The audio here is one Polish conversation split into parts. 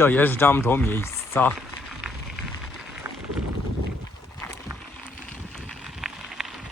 dojeżdżam do miejsca.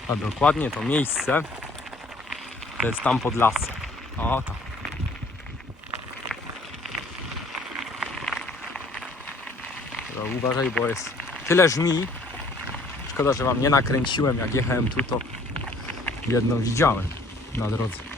A dokładnie to miejsce to jest tam pod lasem. O tam. Uważaj, bo jest tyle żmi. Szkoda, że wam nie nakręciłem. Jak jechałem tu, to jedną widziałem na drodze.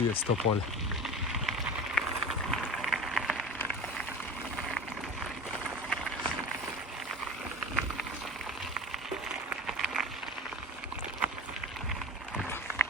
Jest to pole.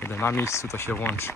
Kiedy na miejscu to się włączy.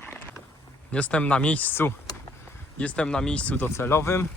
Jestem na miejscu. Jestem na miejscu docelowym.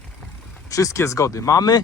Wszystkie zgody mamy.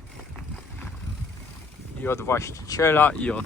I od właściciela, i od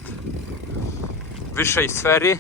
wyższej sfery.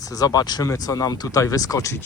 Więc zobaczymy, co nam tutaj wyskoczy.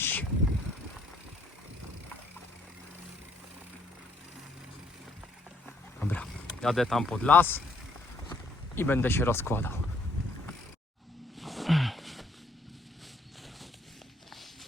Dobra, jadę tam pod las i będę się rozkładał.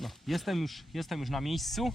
No, jestem już, jestem już na miejscu.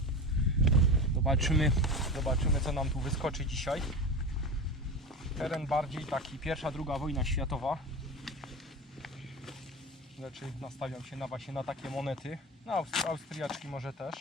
Zobaczymy, zobaczymy co nam tu wyskoczy dzisiaj. Teren bardziej taki pierwsza, druga wojna światowa. Znaczy nastawiam się na właśnie na takie monety. Na Austri- Austriaczki może też.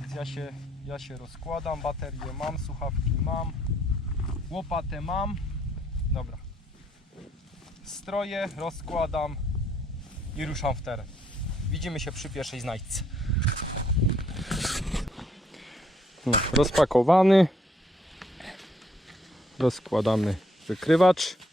Więc ja się, ja się rozkładam, baterię mam, słuchawki mam, łopatę mam. Dobra. Stroje rozkładam i ruszam w teren. Widzimy się przy pierwszej znajdźce. No, rozpakowany. Rozkładamy wykrywacz.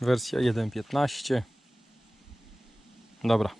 Wersja 1.15. Dobra.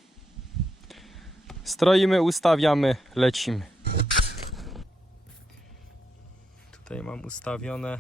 Stroimy, ustawiamy, lecimy. Tutaj mam ustawione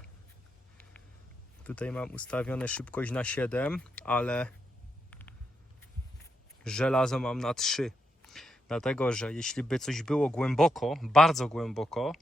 tutaj mam ustawione szybkość na 7, ale żelazo mam na 3. Dlatego, że jeśli by coś było głęboko, bardzo głęboko,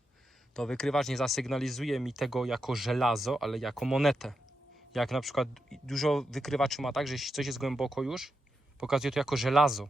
to wykrywacz nie zasygnalizuje mi tego jako żelazo, ale jako monetę jak na przykład dużo wykrywaczy ma tak, że jeśli coś jest głęboko już, pokazuje to jako żelazo.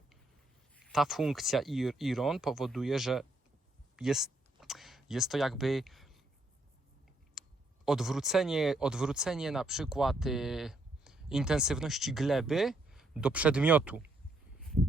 Ta funkcja ir- iron powoduje, że jest, jest to jakby odwrócenie, odwrócenie na przykład y, intensywności gleby do przedmiotu.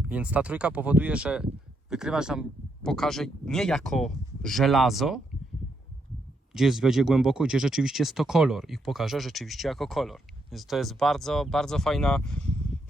Więc ta trójka powoduje, że wykrywacz nam pokaże nie jako żelazo, gdzie jest, będzie głęboko, gdzie rzeczywiście jest to kolor i pokaże rzeczywiście jako kolor. Więc to jest bardzo, bardzo fajna,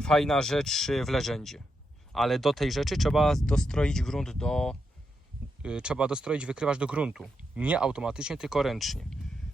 fajna rzecz y, w legendzie. Ale do tej rzeczy trzeba dostroić grunt do. y, Trzeba dostroić wykrywacz do gruntu. Nie automatycznie, tylko ręcznie.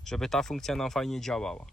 Żeby ta funkcja nam fajnie działała.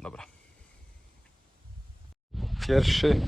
Dobra. Pierwszy,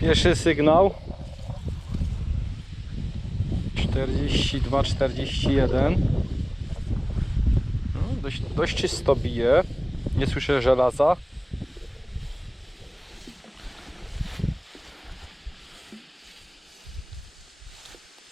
pierwszy sygnał. 42, 41. Dość, dość czysto bije. Nie słyszę żelaza.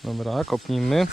Dobra, kopnijmy.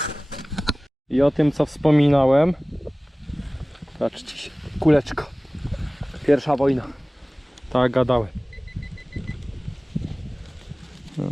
I o tym, co wspominałem. Patrzcie się, kuleczko. Pierwsza wojna. Tak, gadałem. No,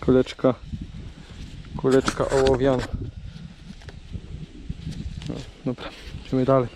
kuleczka. Kuleczka ołowiana. No, idziemy dalej.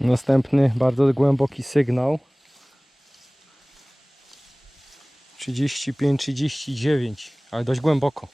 Następny bardzo głęboki sygnał. 35, 39, ale dość głęboko.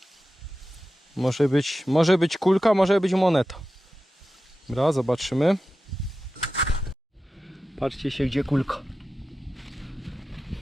Może być, może być kulka, może być moneta. Dobra, zobaczymy. Patrzcie się, gdzie kulka.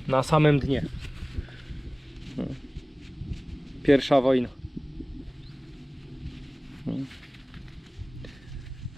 Na samym dnie. Pierwsza wojna.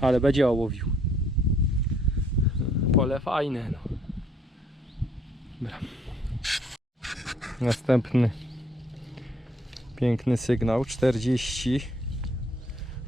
Ale będzie ołowił. Pole fajne. No. Dobra. Następny piękny sygnał 40.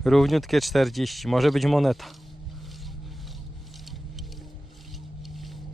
Równiutkie 40. Może być moneta.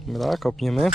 Dobra, kopniemy.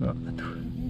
No, tu.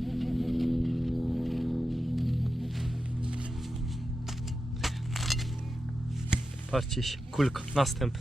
Kulka, następ.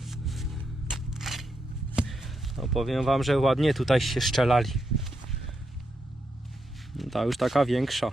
No powiem wam, że ładnie tutaj się szczelali. Ta już taka większa.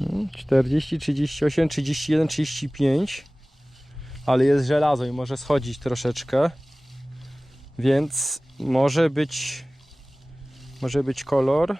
Mm, 40, 38, 31, 35 ale jest żelazo i może schodzić troszeczkę więc może być może być kolor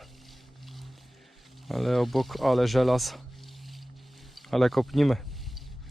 ale obok, ale żelaz ale kopnimy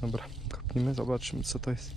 dobra, kopnimy, zobaczymy co to jest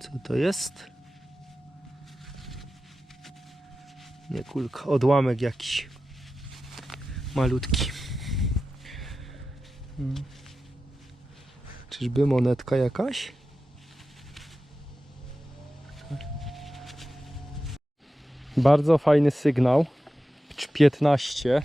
co to jest? nie kulka, odłamek jakiś malutki. Mm. Czyżby monetka jakaś? Bardzo fajny sygnał. 15.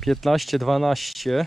15, 12.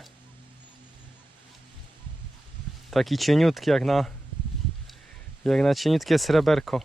Taki cieniutki jak na jak na cieniutkie sreberko.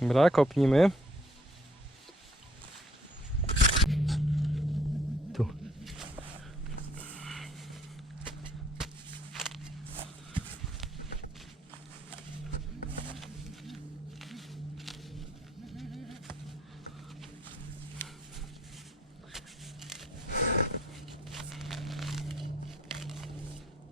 Dobra, kopnimy.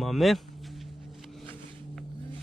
Mamy?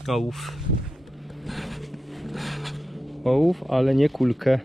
Ołów. Ołów, ale nie kulkę.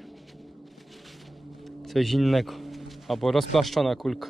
Coś innego. Albo rozplaszczona kulka.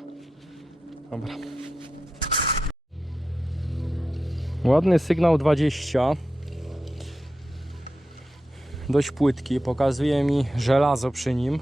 Dobra. Ładny sygnał 20. Dość płytki. Pokazuje mi żelazo przy nim.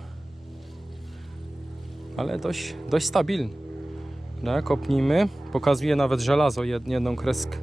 Ale dość, dość stabilny. Dobra, kopnijmy. Pokazuje nawet żelazo, jed- jedną kreskę.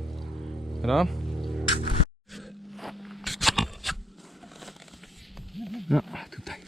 Dobra. No, tutaj.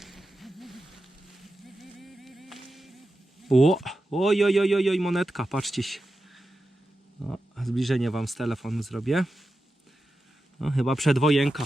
O, oj, oj, oj, oj, oj, monetka, patrzcie się. No, zbliżenie wam z telefonu zrobię. No, chyba przedwojenka.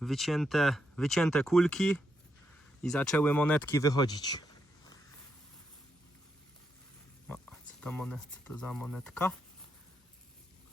Wycięte, wycięte kulki i zaczęły monetki wychodzić. O, co to, monet, co to za monetka?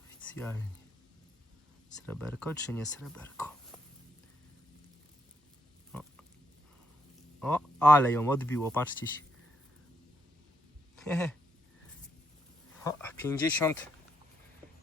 Oficjalnie. Sreberko czy nie sreberko? O, o ale ją odbiło, patrzcie się. O, 50,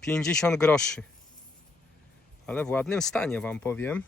50 groszy. Ale w ładnym stanie wam powiem.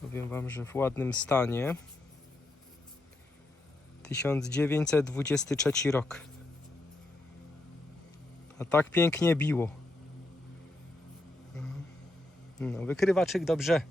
Powiem wam, że w ładnym stanie. 1923 rok. A tak pięknie biło. No, wykrywaczyk dobrze,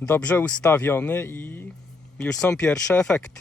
dobrze ustawiony i już są pierwsze efekty.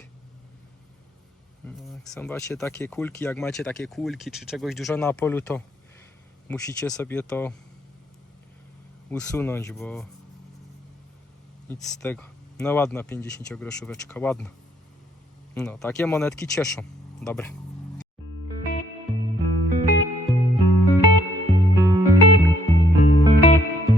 No, jak są właśnie takie kulki, jak macie takie kulki czy czegoś dużo na polu, to musicie sobie to usunąć, bo nic z tego. No ładna 50 groszóweczka, ładna. No, takie monetki cieszą. Dobre.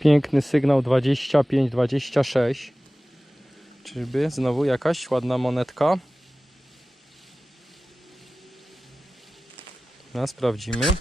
Piękny sygnał 25-26. Czyżby znowu jakaś ładna monetka? No, sprawdzimy.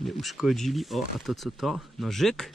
Nie uszkodzili. O, a to co to? Nożyk?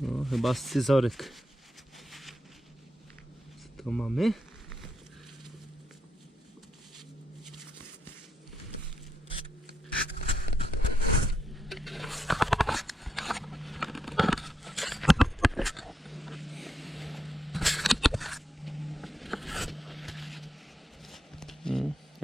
No, chyba scyzoryk. Co to mamy?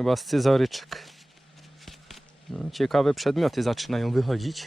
Chyba scyzoryczek. No, ciekawe przedmioty zaczynają wychodzić.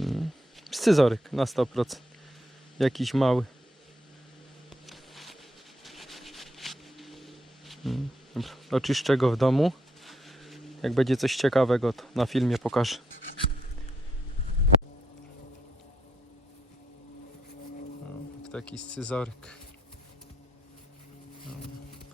Mm, Scyzoryk na 100%. Jakiś mały. Mm, dobra. Oczyszczę go w domu. Jak będzie coś ciekawego, to na filmie pokażę. Taki scyzoryk. No,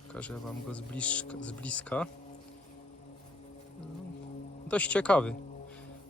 Pokażę Wam go z bliska. Z bliska. No, Dość ciekawy.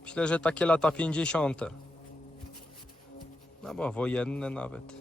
Myślę, że takie lata 50. No bo wojenne nawet.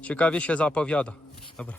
Ciekawie się zapowiada. Dobra.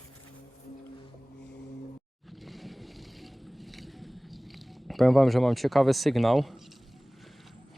Powiem Wam, że mam ciekawy sygnał.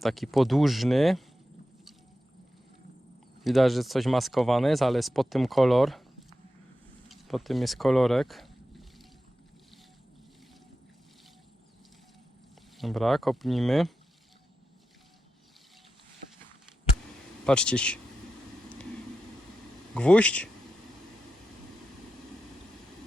Taki podłużny. Widać, że coś maskowane jest, ale jest pod tym kolor. Pod tym jest kolorek. Dobra, kopnijmy. Patrzcie. Gwóźdź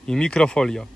i mikrofolia.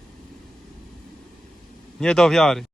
Nie do wiary.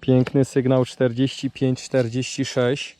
Piękny sygnał 45-46.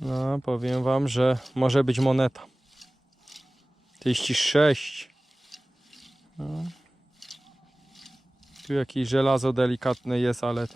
No, powiem wam, że może być moneta. 46. No. Tu jakieś żelazo delikatne jest, ale...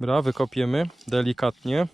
Dobra, wykopiemy delikatnie.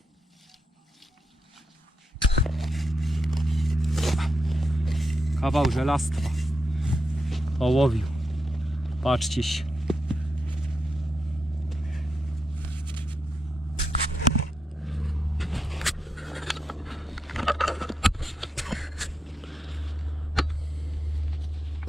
Kawał żelastwa. Ołowiu. Patrzcie się.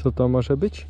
Co to może być?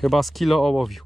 Chyba z kilo ołowiu.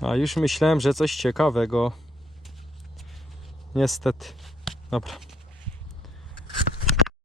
A już myślałem, że coś ciekawego. Niestety. Dobra.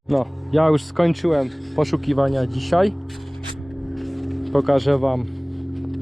No, ja już skończyłem poszukiwania dzisiaj. Pokażę Wam,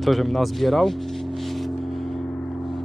co żem nazbierał.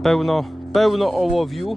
Pełno, pełno ołowiu.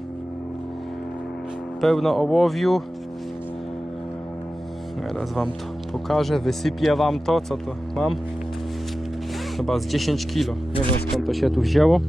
Pełno ołowiu. Teraz Wam to pokażę, wysypię Wam to, co to mam. Chyba z 10 kg. Nie wiem skąd to się tu wzięło.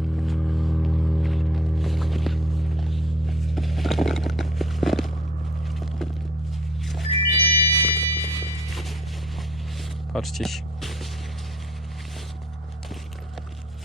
Patrzcie się.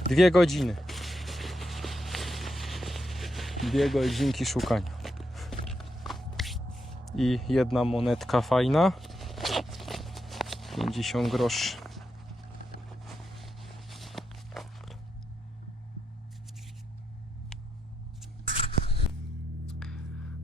Dwie godziny. Dwie godzinki szukania. I jedna monetka fajna. 50 groszy.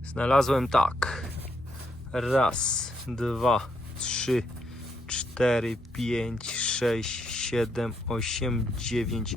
Znalazłem tak. Raz, dwa, trzy, cztery, pięć, sześć, siedem, osiem, dziewięć,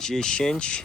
dziesięć,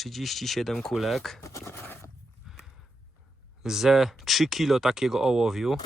37 kulek, ze 3 kilo takiego ołowiu,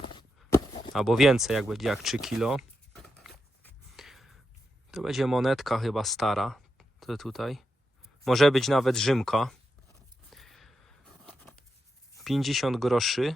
albo więcej jak będzie jak 3 kilo. To będzie monetka chyba stara. To tutaj. Może być nawet Rzymka. 50 groszy.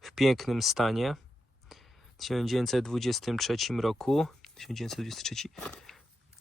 W pięknym stanie. W 1923 roku. 1923.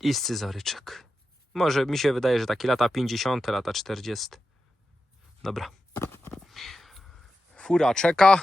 I scyzoryczek. Może mi się wydaje, że takie lata 50, lata 40. Dobra. Fura czeka.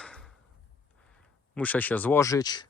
Muszę się złożyć.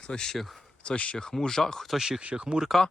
Coś się, coś się chmurza, coś się, się chmurka.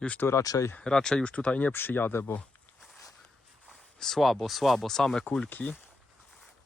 Już tu raczej, raczej już tutaj nie przyjadę, bo słabo, słabo, same kulki.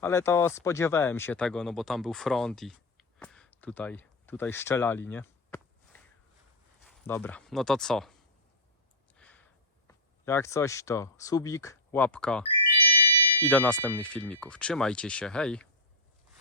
Ale to spodziewałem się tego, no bo tam był front i tutaj, tutaj szczelali, nie? Dobra, no to co? Jak coś to subik, łapka i do następnych filmików. Trzymajcie się, hej!